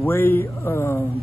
way um,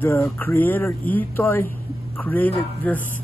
the creator Itoi created this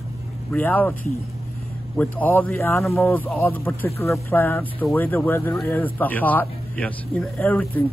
reality with all the animals, all the particular plants, the way the weather is, the Yes. hot, Yes. you know, everything.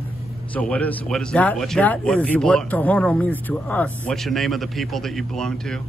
So what is what is That, what's your that what is what are- Tohono means to us. what's your name of the people that you belong to?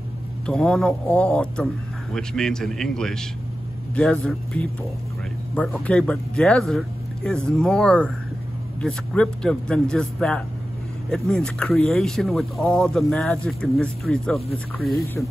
Tohono O'odham, Which means in English, desert people. right? But okay, but desert is more descriptive than just that. It means creation with all the magic and mysteries of this creation.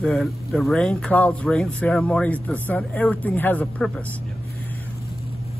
The the rain clouds, rain ceremonies, the sun, everything has a purpose.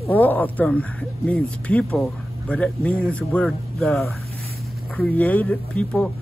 All of them means people, but it means we're the created people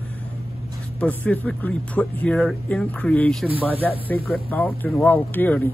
specifically put here in creation by that sacred mountain, Waukeari.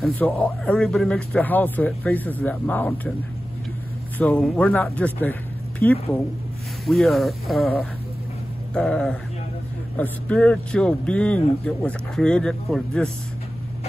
And so all, everybody makes their house so it faces that mountain. So we're not just a people, we are uh, uh, a spiritual being that was created for this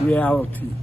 reality.